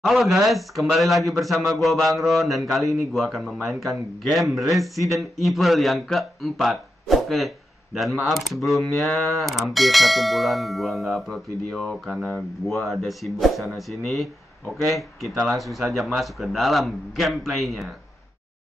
Halo guys, kembali lagi bersama gua Bang Ron dan kali ini gua akan memainkan game Resident Evil yang keempat. Oke, dan maaf sebelumnya hampir satu bulan gua nggak upload video karena gua ada sibuk sana sini. Oke, kita langsung saja masuk ke dalam gameplaynya.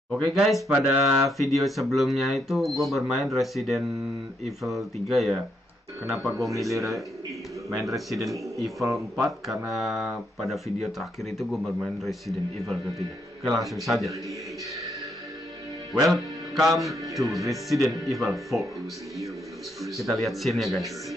Oke guys, pada video sebelumnya itu gue bermain Resident Evil 3 ya. Kenapa gue milih main Resident Evil 4? Karena pada video terakhir itu gue bermain Resident Evil ketiga. Oke langsung saja. Welcome to Resident Evil 4. Kita lihat scene-nya guys.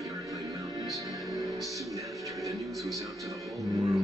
Hmm. Hmm.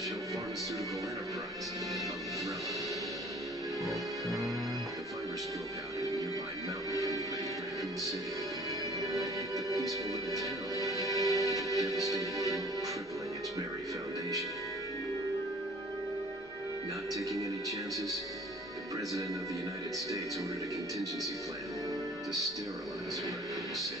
President of the United States ordered a contingency plan to sterilize Raccoon City.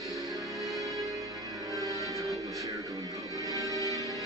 With the whole affair going public,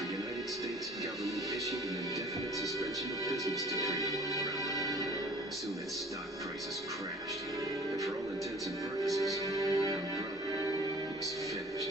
the United States government issued an indefinite suspension of business decree on Umbrella. Soon its stock prices crashed, and for all intents and purposes, Umbrella was finished.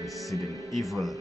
Resident Evil.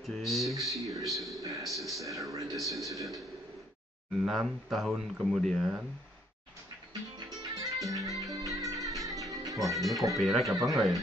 Oke. 6 tahun kemudian. Wah, ini copyright apa enggak ya?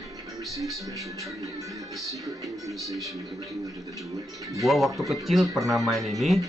Gua waktu kecil pernah main ini,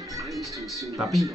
Tapi-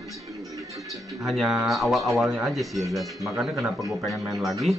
hanya awal-awalnya aja sih ya guys. Makanya kenapa gue pengen main lagi?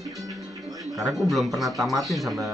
Karena gue belum pernah tamatin sama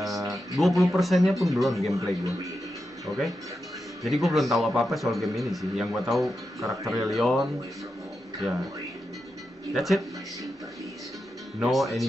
20%-nya pun belum gameplay gue. Oke? Jadi gue belum tahu apa-apa soal game ini sih. Yang gue tahu karakternya Leon. Ya. That's it. No ice.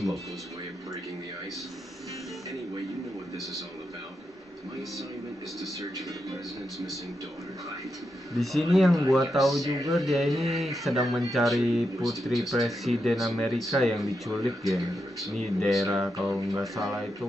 Anyway, you know what this is all Di sini yang gua tahu juga dia ini sedang mencari putri presiden Amerika yang diculik ya. Ini daerah kalau nggak salah itu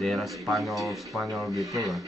daerah Spanyol Spanyol gitu lah.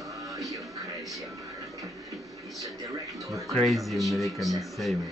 Oh, you crazy American. It's a direct You order crazy from the American, chief the executive. same.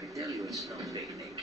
I tell you, it's no picnic.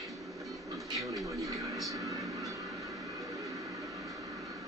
I'm counting on you guys. Oke, here we go. Kita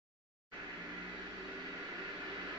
mulai. It was right before I was to take on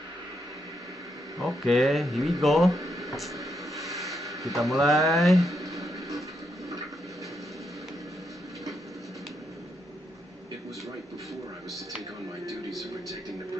my duties of protecting the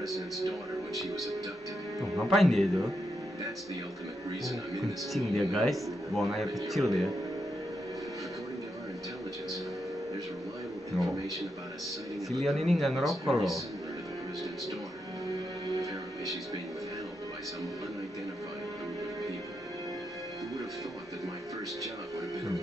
president's daughter when she was abducted. Tuh, ngapain dia itu? Oh, kencing dia guys, buang air kecil dia. Oh. Leon ini nggak ngerokok loh.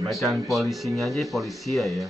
Bacaan polisinya aja polisia ya.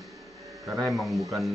Karena emang bukan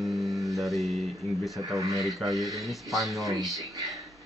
dari Inggris atau Amerika gitu, ini Spanyol.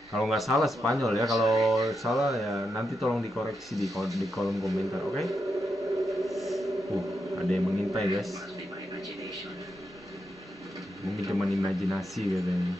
Kalau nggak salah Spanyol ya, kalau salah ya nanti tolong dikoreksi di kol- di kolom komentar, oke? Uh, ada yang mengintai guys. Mungkin cuma imajinasi katanya.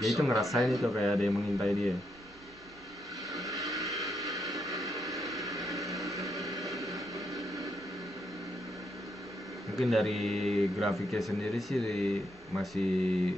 Dia itu ngerasain itu kayak ada yang mengintai dia. Mungkin dari grafiknya sendiri sih masih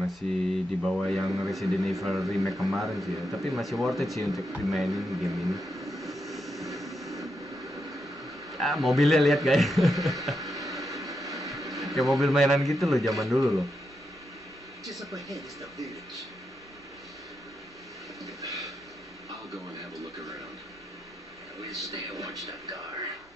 masih di bawah yang Resident Evil remake kemarin sih ya. Tapi masih worth it sih untuk dimainin game ini. Ah, mobilnya lihat guys. Kayak mobil mainan gitu loh zaman dulu loh. I'll go and have a look around. We'll stay and watch that car.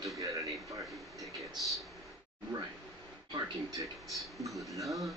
To get any parking tickets. Right. Parking tickets. Good luck.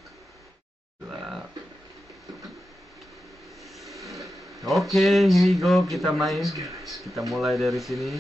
Oke, here we go. Kita main. Kita mulai dari sini.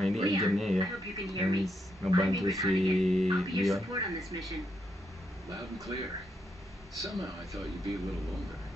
Nah ini agentnya ya, yang ngebantu si Leon. Loud and clear. Somehow I thought you'd be a little older.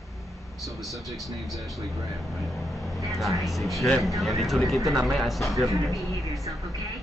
So the subject's name's Ashley Graham, right? That's Nah, right. Graham yang diculik itu namanya Ashley Graham Try to guys. behave yourself, okay?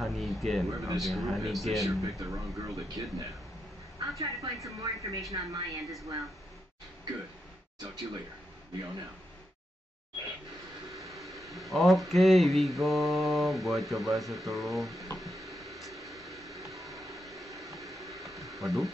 Hanigen, Whoever oke this group Hanigen. is, sure picked the wrong girl to kidnap. I'll try to find some more information on my end as well. Good. Talk to you later. Leon out. Oke, Wigo, gua coba setelah. Waduh.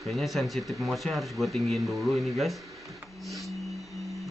Kayaknya sensitif mouse-nya harus gue tinggiin dulu ini, guys.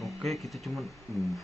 Oke, kita cuman uh.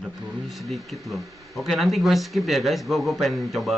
Ada pelurunya sedikit loh. Oke, nanti gue skip ya, guys. Gue gue pengen coba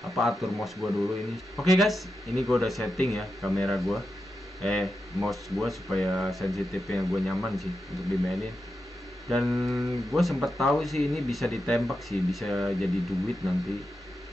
apa atur mouse gue dulu ini. Oke, guys. Ini gue udah setting ya kamera gue eh mouse gue supaya sensitifnya gue nyaman sih untuk dimainin dan gue sempat tahu sih ini bisa ditembak sih bisa jadi duit nanti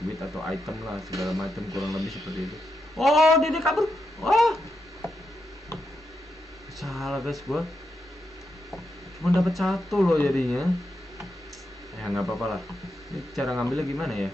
duit atau item lah segala macam kurang lebih seperti itu oh dia kabur. Wah. Salah guys gue cuma dapat satu loh jadinya. Ya nggak apa-apa lah. Ini cara ngambilnya gimana ya?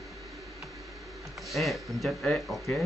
Eh pencet eh oke.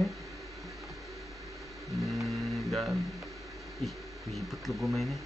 Hmm, dan ih ribet lo gue mainnya.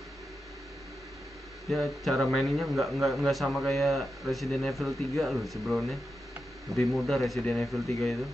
Ya cara mainnya nggak nggak nggak sama kayak Resident Evil 3 loh sebelumnya lebih mudah Resident Evil 3 itu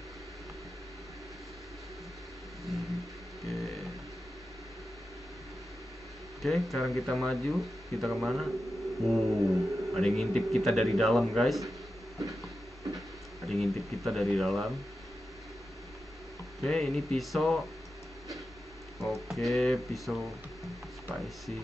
oke oke sekarang kita maju kita ke mana uh ada yang ngintip kita dari dalam guys ada yang ngintip kita dari dalam oke ini pisau Oke, pisau spicy.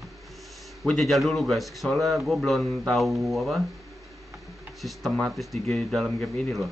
Gue jajal dulu guys, soalnya gue belum tahu apa sistematis di dalam game ini loh.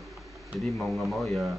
Jadi mau nggak mau ya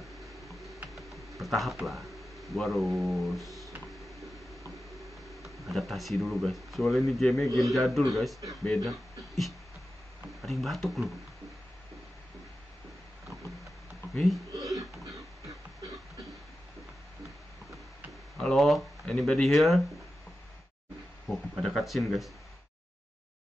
bertahap lah. Gue harus adaptasi dulu guys. Soalnya ini gamenya game jadul guys, beda. Ih, ada yang batuk loh. Ih, Halo, anybody here? Oh, ada cutscene guys.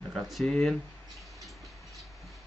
Ada cutscene.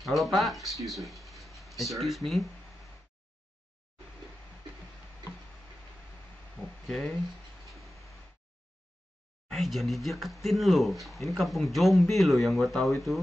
Halo Pak, Excuse me. Excuse me. Oke. Eh, jangan dideketin loh. Ini kampung zombie loh yang gue tahu itu.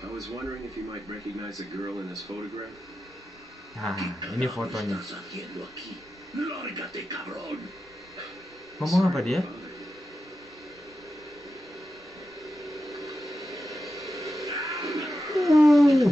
I was wondering if you might recognize a girl in this photograph. Nah, ini fotonya. Ngomong apa dia? Uh,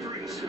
Freeze!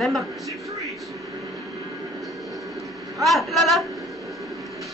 Tembak. I! Ah, lala.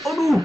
Aduh.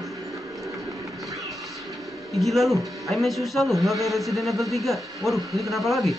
Ih, gila lu. Aimnya susah lu, nggak kayak Resident Evil 3. Waduh, ini kenapa lagi?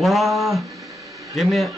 Wah. Game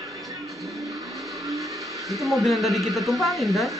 Itu mobil yang tadi kita tumpangin kan?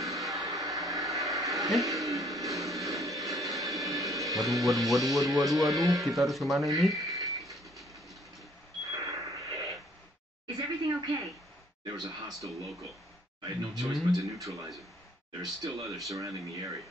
Eh? Waduh, waduh, waduh, waduh, waduh, waduh. Kita harus ke mana ini? I had no choice but to mm-hmm. neutralize it. There are still others surrounding the area.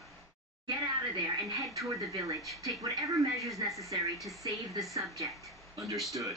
Get out of there and head toward the village. Take whatever measures necessary to save the subject. Understood.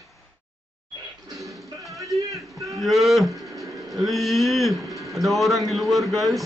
Ya, Eli, ada orang di luar guys.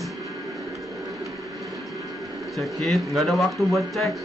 Cek it, nggak ada waktu buat cek.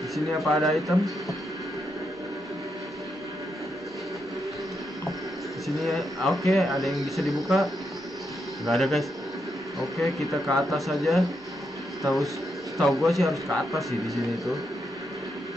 Di sini apa ada item? Sini ya, oke, ada yang bisa dibuka. Nggak ada guys. Oke, kita ke atas saja. Tahu, tahu gue sih harus ke atas sih di sini tuh.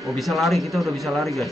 Oh bisa lari, kita udah bisa lari guys.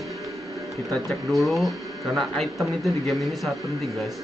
Kita cek dulu karena item itu di game ini sangat penting guys.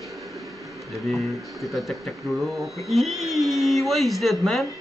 Jadi kita cek-cek dulu. Oke. Ih, what is that man?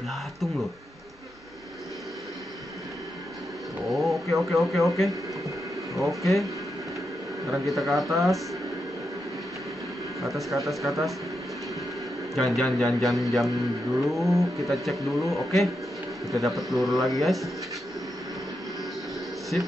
Belatung loh. Oh, oke oke oke oke. Oke. Sekarang kita ke atas. Ke atas ke atas ke atas. Jangan jangan jangan jangan jam dulu. Kita cek dulu. Oke. Kita dapat peluru lagi guys. Sip.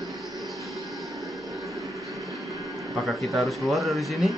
Apakah kita harus keluar dari sini?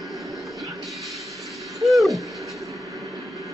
Uh.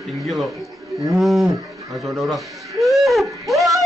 Tinggi loh. Uh, langsung ada orang. Uh, uh.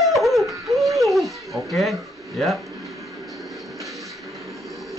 Oke, ya.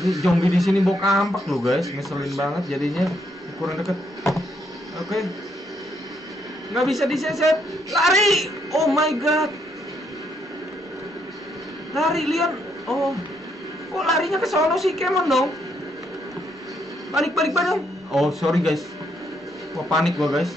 Ini zombie di sini bau kampak loh guys, ngeselin banget jadinya kurang deket. Oke. Nggak bisa diseset. Lari! Oh my god. Lari Leon. Oh. Kok larinya ke sono sih Kemon dong? Balik balik badan. Oh, sorry guys. Wah, panik gua guys.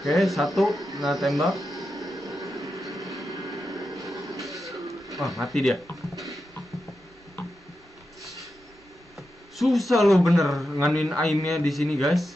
Oke, satu. Nah, tembak. Wah, mati dia. Susah loh bener nganuin aimnya di sini guys.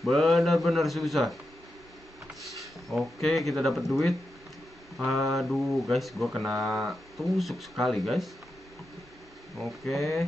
Bener-bener susah. Oke, kita dapat duit. Aduh, guys, gua kena tusuk sekali, guys. Oke.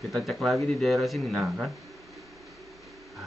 Kita cek lagi di daerah sini, nah kan.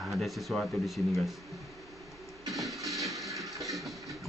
Ada sesuatu di sini, guys.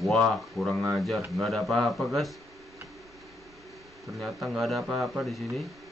Wah, kurang ajar. nggak ada apa-apa, guys. Ternyata nggak ada apa-apa di sini.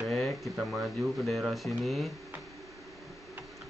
Oke, kita maju ke daerah sini.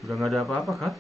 Udah nggak ada apa-apa kan?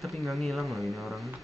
Tapi nggak ngilang loh ini orangnya.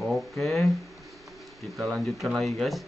Oke, kita lanjutkan lagi guys.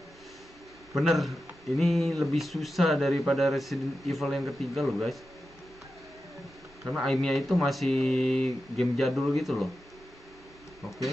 Bener, ini lebih susah daripada Resident Evil yang ketiga loh guys. Karena aimnya itu masih game jadul gitu loh. Oke,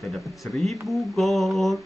kita dapat 1000 gold.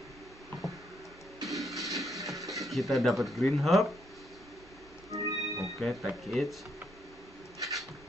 Kita dapat green herb. Oke, take it.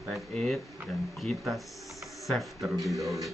Take it dan kita save terlebih dahulu.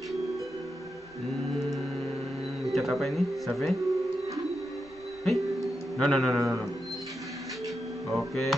Hmm, chat apa ini? Save? Hei? No, no, no, no, no, no. Oke.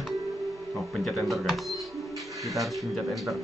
Oh, pencet enter, guys. Kita harus pencet enter.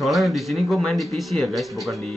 Soalnya di sini gue main di PC ya, guys, bukan di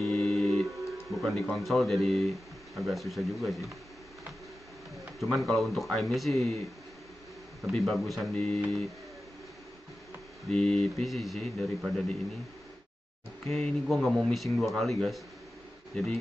bukan di konsol jadi agak susah juga sih. Cuman kalau untuk aimnya sih lebih bagusan di di PC sih daripada di ini. Oke, ini gua nggak mau missing dua kali, guys. Jadi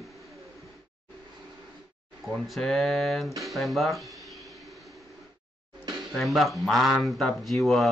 konsen tembak tembak mantap jiwa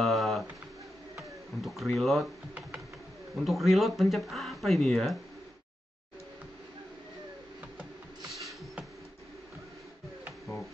untuk reload untuk reload pencet apa ini ya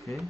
oke.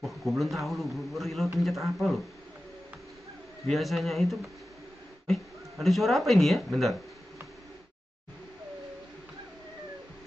Wah gue belum tahu lu reload pencet apa lo biasanya itu eh ada suara apa ini ya? Bentar.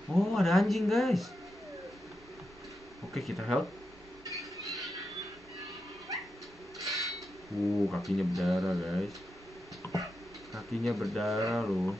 Oh ada anjing guys. Oke kita help. Uh kakinya berdarah guys. Kakinya berdarah loh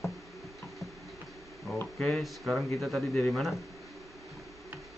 oke sekarang kita tadi dari mana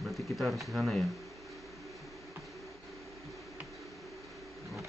berarti kita harus ke sana ya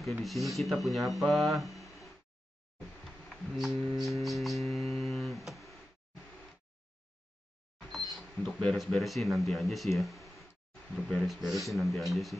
Oke, di sini kita punya apa? Hmm, untuk beres-beresin nanti aja sih ya. Untuk beres-beresin nanti aja sih.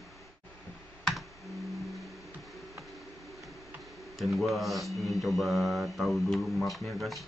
Dan gua ingin coba tahu dulu mapnya guys.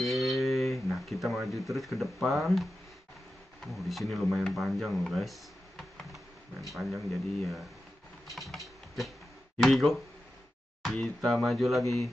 Oke, nah kita maju terus ke depan. Oh, di sini lumayan panjang loh guys. Lumayan panjang jadi ya Oke, here we go. Kita maju lagi.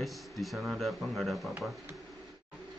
Guys, di sana ada apa? Nggak ada apa-apa.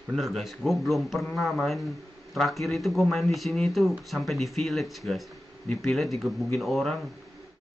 Bener guys, gue belum pernah main. Terakhir itu gue main di sini itu sampai di village guys. Di village digebukin orang.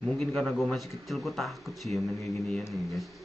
Mungkin karena gue masih kecil, gue takut sih ya main kayak ginian nih guys.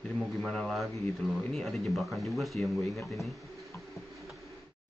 Jadi mau gimana lagi gitu loh. Ini ada jebakan juga sih yang gue ingat ini.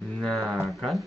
Nah kan,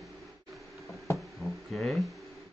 oke.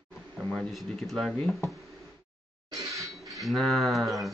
Kita maju sedikit lagi. Nah.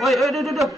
Woi woi udah udah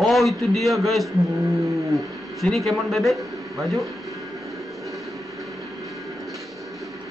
oh itu dia guys. Uh. sini kemon bebek maju.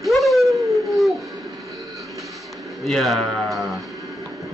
Wuduh. ya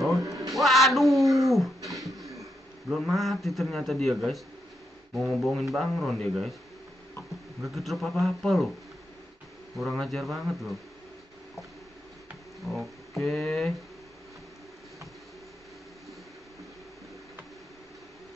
oh. Waduh belum mati ternyata dia guys. Mau ngobongin bang Ron dia guys. Nggak gedrop apa apa loh. Kurang ajar banget loh. Oke.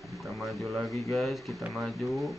Kita maju lagi guys. Kita maju.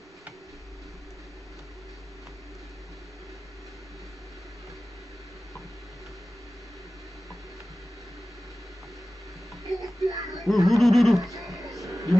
Wuh, wuh, duh, duh, duh.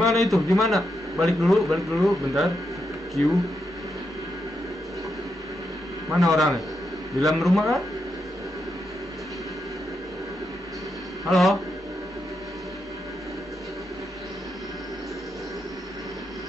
Gimana itu? Gimana? Balik dulu, balik dulu, bentar. Q. Mana orangnya? Di dalam rumah kan? Halo?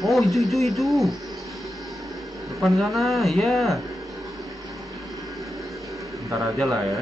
Oh, itu itu itu. Depan sana, ya. Ntar aja lah ya.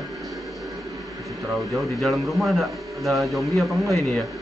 Masih terlalu jauh di dalam rumah ada ada zombie apa enggak ini ya?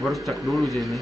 Gua harus cek dulu ini.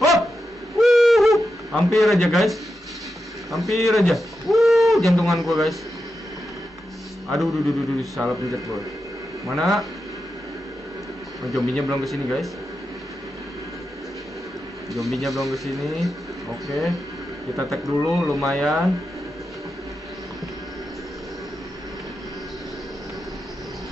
Oh! Wuhu! Hampir aja guys. Hampir aja. Wuh, jantungan gua guys. Aduh, duh, duh, duh, duh, salah pencet gua. Mana? Oh, zombinya belum ke sini guys. Zombinya belum ke sini. Oke. Kita tag dulu lumayan.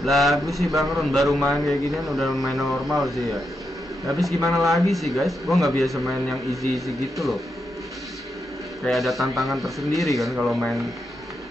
Lagu sih Bang Ron baru main kayak ginian udah main normal sih ya. Habis gimana lagi sih guys? Gua nggak biasa main yang easy easy gitu loh. Kayak ada tantangan tersendiri kan kalau main.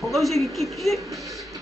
Kok nggak bisa gigi sih?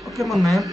Oke man man.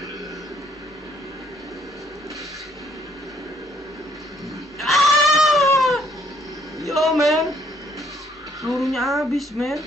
Ah! Yo man. Pelurunya habis man.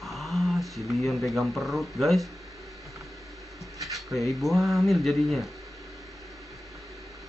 Ah, si Leon pegang perut guys kayak ibu hamil jadinya?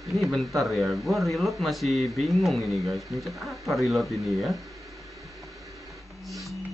Ini bentar ya gua reload masih bingung ini guys. Pencet apa reload ini ya?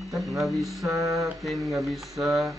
Tab nggak bisa ini nggak bisa.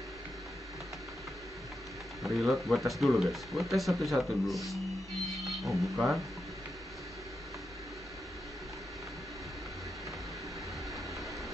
Reload gua tes dulu guys. Gua tes satu-satu dulu. Oh bukan.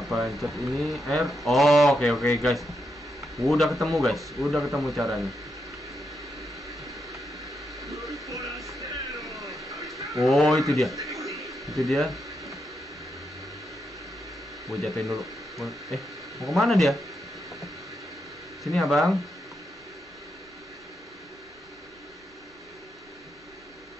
Apa pencet ini? R oh oke oke guys. Udah ketemu guys. Udah ketemu caranya Oh itu dia. Itu dia. Gue jatuhin dulu. Eh mau ke mana dia? Sini abang.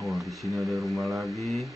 Oh di sini ada rumah lagi.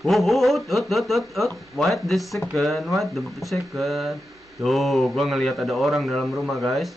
Oh, oh, oh, oh, oh, oh, oh, wait the second, wait the second. Tuh, gua ngelihat ada orang dalam rumah, guys.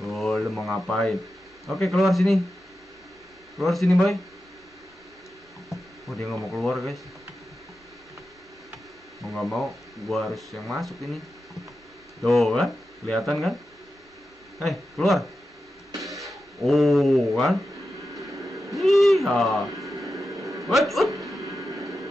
Oh, lu mau ngapain? Oke, keluar sini. Keluar sini, boy. Oh, dia nggak mau keluar, guys. Mau nggak mau, gua harus yang masuk ini. Tuh, kan? Kelihatan kan? Hei, keluar. Oh, kan? Iya. Wait, wait.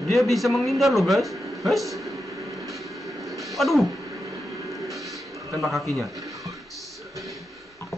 Dia bisa menghindar loh, guys. Guys. Aduh. Tembak kakinya.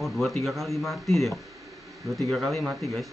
Oh, dua tiga kali mati dia. Dua tiga kali mati, guys.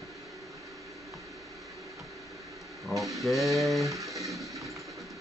Oke.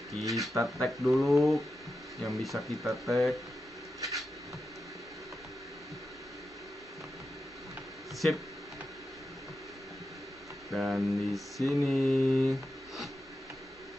Kita tag dulu yang bisa kita tag. Sip. Dan di sini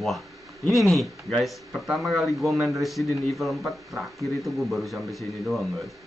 Wah, ini nih guys, pertama kali gue main Resident Evil 4 terakhir itu gue baru sampai sini doang guys.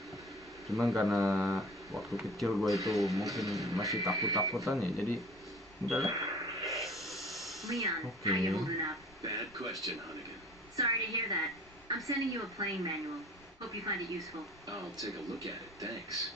Cuman karena waktu kecil gue itu mungkin masih takut-takutan ya, jadi udahlah. Leon, Okay. Sorry to hear that. I'm sending you a playing manual. Hope you find it useful. I'll take a look at it, thanks.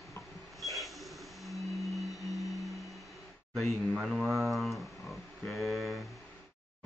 Playing manual, oke.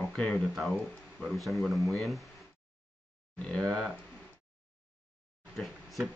Oke, udah tahu. Barusan gue nemuin. Ya. Oke, sip.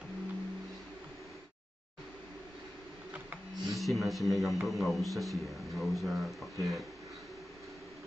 Ini sih masih megang pro nggak usah sih ya, nggak usah pakai.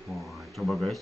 Wah, coba guys.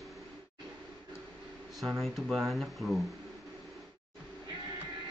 Sana itu banyak loh.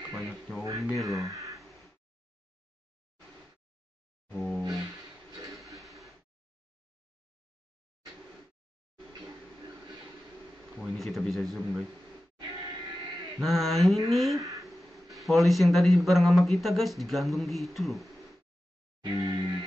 Banyak zombie loh. Oh. Oh ini kita bisa zoom guys. Nah ini polisi yang tadi bareng sama kita guys digantung gitu loh. Hmm.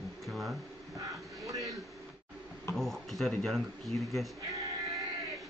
Oke lah. Oh, kita ada jalan ke kiri, guys.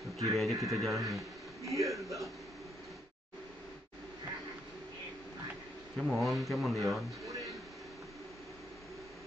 Ke kiri aja kita jalan ya. Come on, come on, Leon.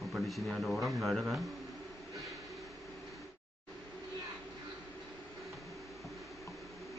Apa di sini ada orang? Nggak ada kan?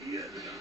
Mierda.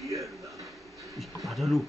Mierda. Ih, ada lu.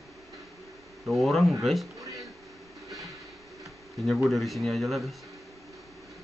Ada orang, guys. Kayaknya gue dari sini aja lah, guys.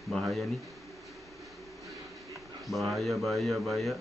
Bahaya nih. Bahaya, bahaya, bahaya.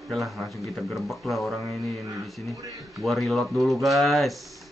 Oke lah, langsung kita gerbek lah orang ini yang di sini. Gua reload dulu, guys.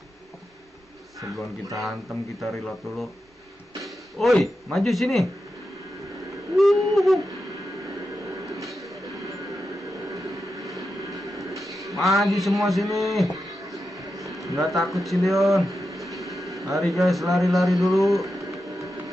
Sebelum kita hantam, kita reload dulu. Oi, maju sini. Maju semua sini. Nggak takut si Leon. Lari guys, lari-lari dulu.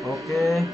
Oke.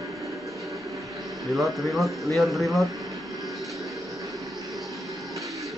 Reload, reload, Leon reload.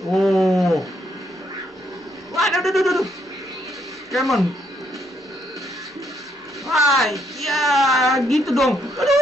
Oh. Waduh, duh, duh, duh, duh. Come on. Hai, ya gitu dong. Aduh.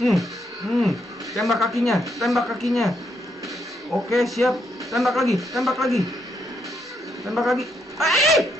Hmm, hmm, tembak kakinya, tembak kakinya. Oke, siap. Tembak lagi, tembak lagi. Tembak lagi. Eh!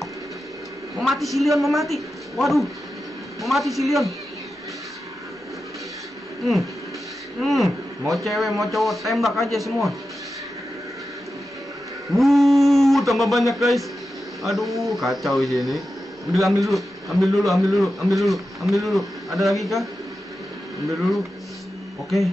Mau mati si Leon, mau mati. Waduh. Mau mati si Leon. Hmm. Hmm, mau cewek, mau cowok, tembak aja semua. Wuh, tambah banyak guys. Aduh, kacau ini. Udah ambil dulu, ambil dulu, ambil dulu, ambil dulu, ambil dulu. Ada lagi kah? Ambil dulu. Oke.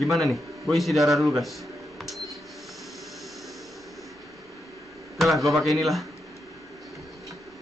Gimana nih? Gue isi darah dulu, guys. Oke lah, gue pakai inilah.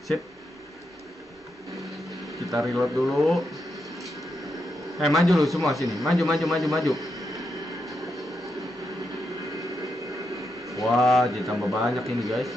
Sip. Kita reload dulu. Eh, maju lu semua sini. Maju, maju, maju, maju. Wah, jadi tambah banyak ini, guys.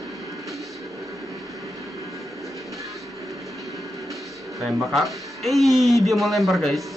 Tembak, Kak. Eh, dia mau lempar, guys.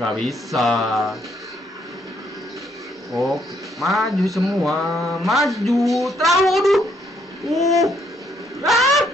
Nggak bisa. Oh, maju semua. Maju. Terlalu, aduh. Uh. Ah.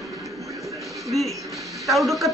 Di terlalu deket.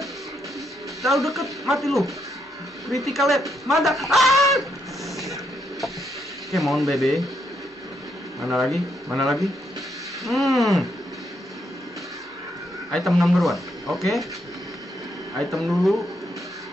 Terlalu deket. Mati lu. Critical hit. Mantap. Ah. Come on, baby. Mana lagi? Mana lagi? Hmm. Item number one. Oke. Item dulu.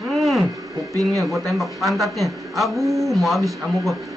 Hmm. Kupingnya gue tembak pantatnya. Abu, mau habis ammo gue.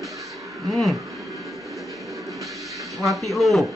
Hmm. Mati lu.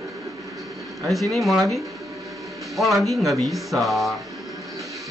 Ayo sini mau lagi? Oh lagi nggak bisa.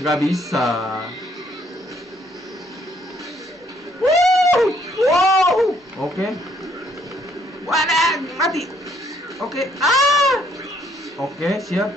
Nggak bisa. Wow. Oke. Wadah, mati. Oke. Ah. Oke, siap.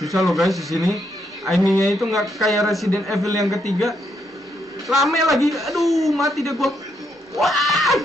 Susah loh guys di sini. Aimingnya itu nggak kayak Resident Evil yang ketiga. Rame lagi. Aduh, mati deh gua. Wah.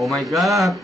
Oh my god.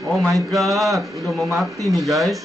Oh my god, udah mau mati nih guys.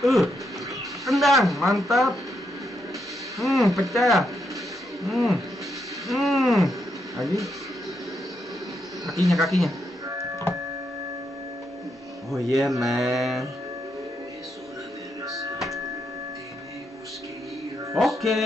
Uh, tendang, mantap. Hmm, pecah. Hmm, hmm, lagi. Kakinya, kakinya. Oh yeah, man. Oke.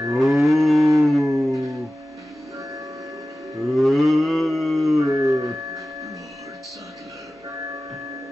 Uh. Uh.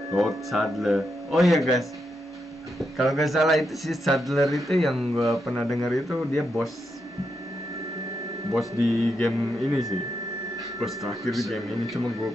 Lord Sadler. Oh iya guys. Kalau nggak salah itu si Sadler itu yang gua pernah dengar itu dia bos. Bos di game ini sih. Bos terakhir di game ini cuma gua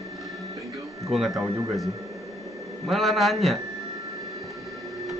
Bingo. gua nggak tahu juga sih. Malah nanya.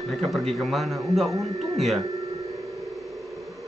Mereka pergi ke mana? Udah untung ya.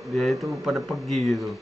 Dia itu pada pergi gitu.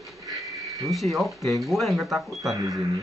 Lu sih oke, gua yang ketakutan di sini.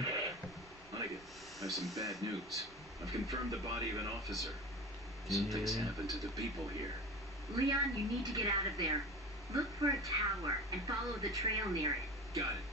Mike, I have some bad news. I've confirmed the body of an officer. Something's Yeah. happened to the people here. Leon, you need to get out of there. Look for a tower and follow the trail near it. Got it.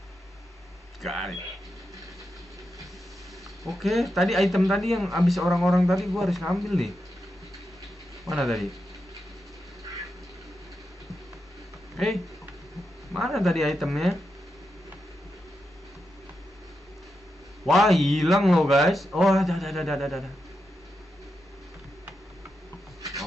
Got it. Oke, tadi item tadi yang habis orang-orang tadi gua harus ngambil nih. Mana tadi? Eh, mana tadi itemnya? Wah, hilang loh guys. Oh, ada, ada, ada, ada, ada.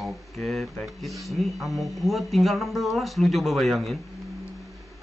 Oke, take it. Ini ammo gua tinggal 16, lu coba bayangin.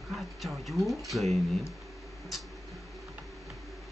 Kacau juga ini.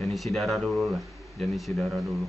Jangan isi darah dulu lah. Jangan isi darah dulu.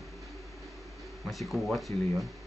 Masih kuat sih Leon.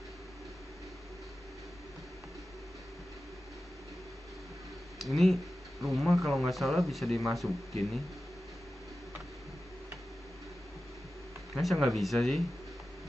Ini rumah kalau nggak salah bisa dimasukin nih. Masa nggak bisa sih?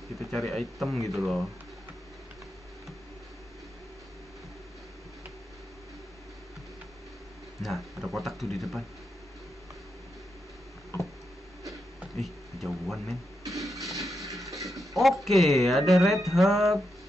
Kita cari item gitu loh. Nah, ada kotak tuh di depan. Ih, kejauhan men. Oke, ada red herb.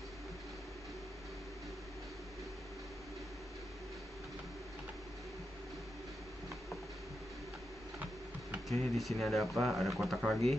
Oke, di sini ada apa? Ada kotak lagi.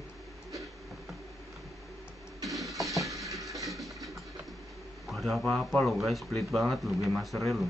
Gak ada apa-apa loh guys, pelit banget loh game masternya loh.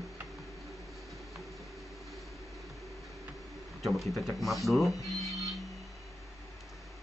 Coba kita cek map dulu.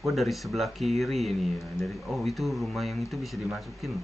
Gue dari sebelah kiri ini ya, dari oh itu rumah yang itu bisa dimasukin.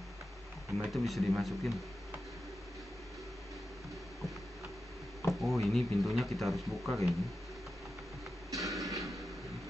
Rumah itu bisa dimasukin. Oh ini pintunya kita harus buka kayaknya.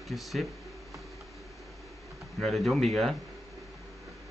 Oke. Nggak ada zombie kan?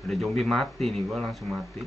Ada zombie mati nih, gua langsung mati.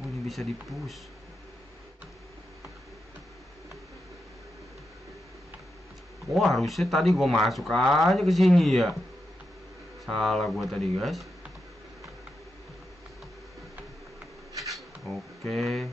Oh ini bisa di push. Oh harusnya tadi gua masuk aja ke sini ya. Salah gua tadi guys. Oke.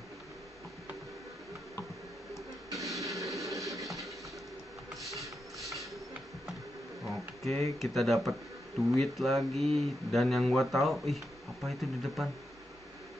Oke, kita dapat duit lagi dan yang gua tahu, ih, apa itu di depan?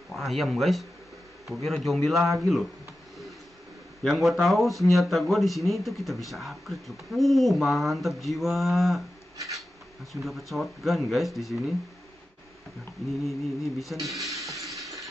Oh, ayam, guys. Gua kira zombie lagi loh. Yang gua tahu senjata gua di sini itu kita bisa upgrade loh. Uh, mantap jiwa. Langsung dapat shotgun, guys, di sini. Nah, ini, ini, ini, ini bisa nih.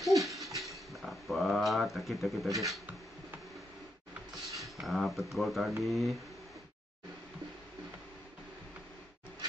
Uh, dapat, takit, takit, takit. Dapat gold tadi. Uh,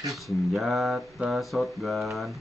senjata shotgun.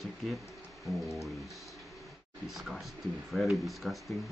Check it. Oh, it's disgusting, very disgusting.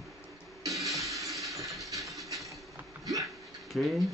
Oke.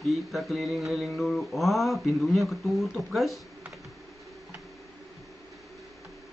Kita keliling-keliling dulu. Wah, pintunya ketutup, guys.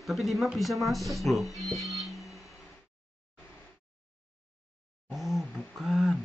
Tapi di map bisa masuk loh. Oh, bukan.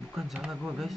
Bukan salah gua, guys.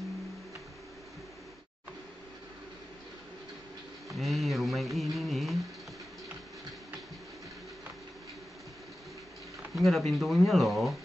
Eh, rumah yang ini nih. Ini nggak ada pintunya loh.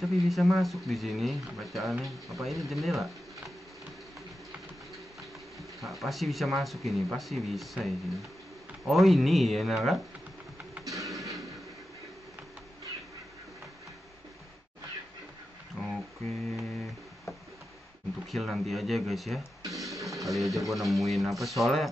Tapi bisa masuk di sini bacaannya. Apa ini jendela? Pasti bisa masuk ini, pasti bisa ini. Oh ini ya nah kan? Oke. Untuk kill nanti aja guys ya. Kali aja gua nemuin apa soalnya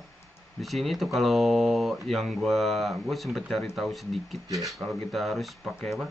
di sini tuh kalau yang gua gue sempet cari tahu sedikit ya. Kalau kita harus pakai apa?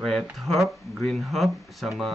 Red herb, green herb sama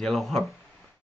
yellow herb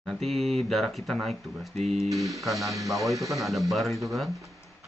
nanti darah kita naik tuh guys di kanan bawah itu kan ada bar itu kan.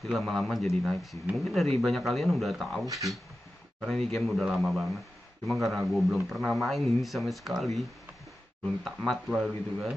Jadi lama-lama jadi naik sih. Mungkin dari banyak kalian udah tahu sih. Karena ini game udah lama banget. Cuma karena gue belum pernah main ini sama sekali. Belum tamat lah gitu kan.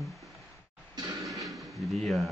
Jadi ya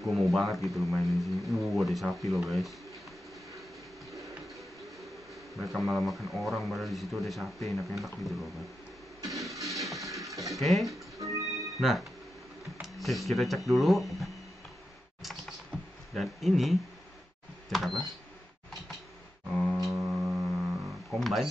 gue mau banget gitu main sih. Uh ada sapi loh guys mereka malah makan orang padahal di situ ada sapi enak-enak gitu loh kan oke Nah, oke kita cek dulu. Dan ini cek apa? Eh, combine.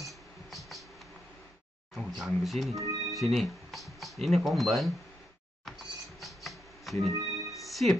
Oh jangan ke sini, sini. Ini combine. Sini, Sip.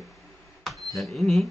Dan ini,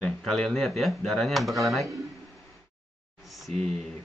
nih kalian lihat ya, darahnya yang bakalan naik. Sip.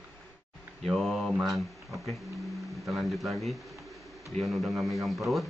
Yo man, oke, kita lanjut lagi. Rion udah nggak megang perut.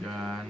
Dan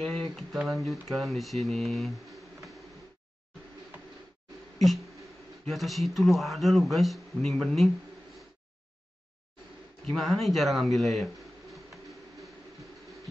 Oke, kita lanjutkan di sini. Ih, di atas itu loh ada loh guys, bening-bening. Gimana ya cara ngambilnya ya?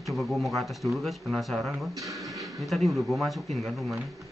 Coba gua mau ke atas dulu guys, penasaran gua. Ini tadi udah gua masukin kan rumahnya.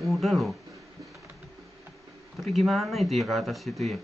Udah loh. Tapi gimana itu ya ke atas itu ya?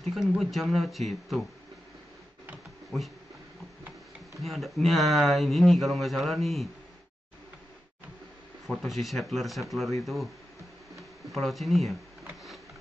Tadi kan gua jam lewat situ. Wih, ini ada nah ini nih kalau nggak salah nih. Foto si settler settler itu. Apa sini ya?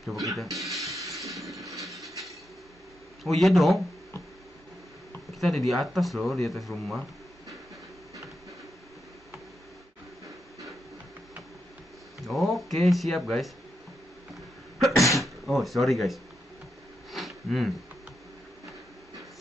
Coba kita. Oh iya dong. Kita ada di atas loh di atas rumah oke siap guys. Oh sorry guys. Hmm.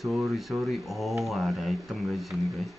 Sorry sorry. Oh ada item guys sini guys.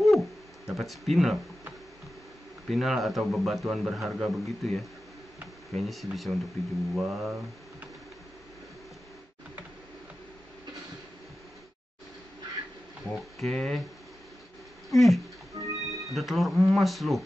Uh dapat spinel spinel atau bebatuan berharga begitu ya. Kayaknya sih bisa untuk dijual. Oke. Ih ada telur emas loh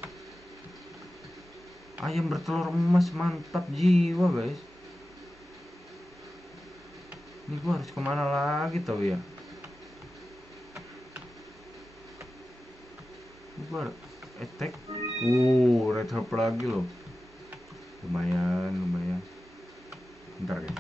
ayam bertelur emas mantap jiwa guys. Ini gua harus ke mana lagi tau ya? Ini gua attack. Uh red herb lagi loh. Lumayan lumayan. Bentar ya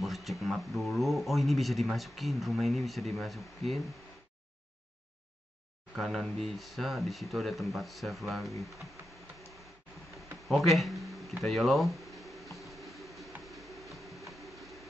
gua harus cek map dulu. Oh ini bisa dimasukin. Rumah ini bisa dimasukin. Kanan bisa di situ ada tempat save lagi oke kita yellow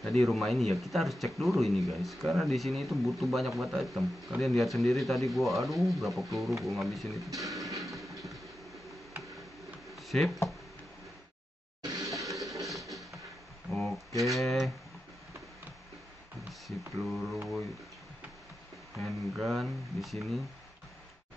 Tadi rumah ini ya kita harus cek dulu ini guys karena di sini itu butuh banyak banget item. Kalian lihat sendiri tadi gua aduh berapa peluru gua ngabisin itu. Sip. Oke. Si peluru handgun di sini.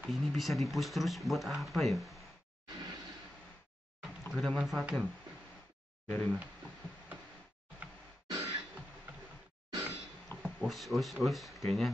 Ini bisa dipus terus buat apa ya? Gak ada manfaatnya loh. Biarin lah. us us us kayaknya.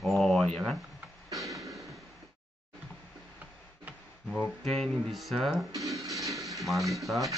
Oh iya kan? Oke ini bisa. Mantap.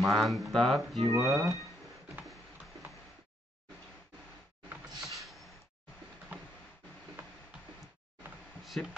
Mantap jiwa sip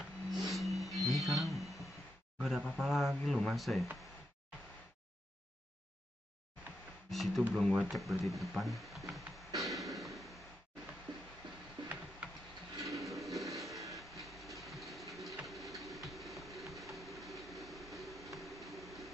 ini sekarang gak ada apa-apa masa ya? Di situ belum gua cek berarti depan.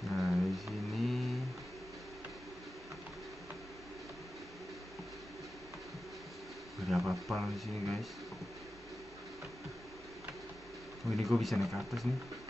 Nah di sini loh di sini guys? Oh ini gue bisa naik ke atas nih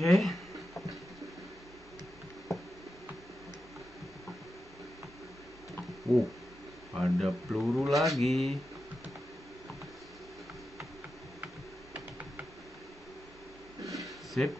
oke Uh, ada peluru lagi. Sip.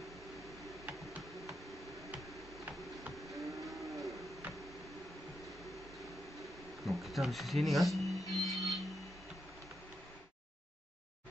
Oh, kita harus ke sini kan?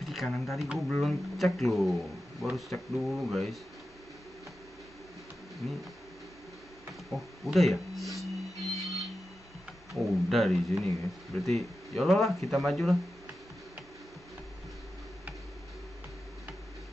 Di kanan tadi gue belum cek loh. Harus cek dulu guys. Ini. Oh, udah ya? Oh, udah di sini guys. Berarti yolo lah kita maju lah.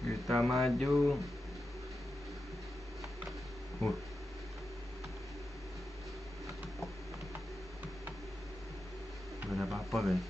Kita maju. Uh. Ada apa-apa guys.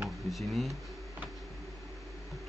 Oh, di sini.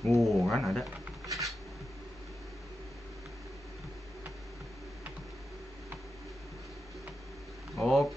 Oh, kan ada.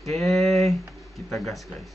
Oke, kita gas guys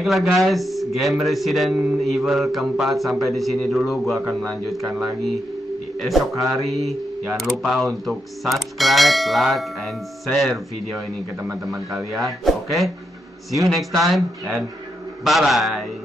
Baiklah guys, game Resident Evil keempat sampai di sini dulu. Gua akan melanjutkan lagi di esok hari. Jangan lupa untuk subscribe, like, and share video ini ke teman-teman kalian. Oke, see you next time and bye bye.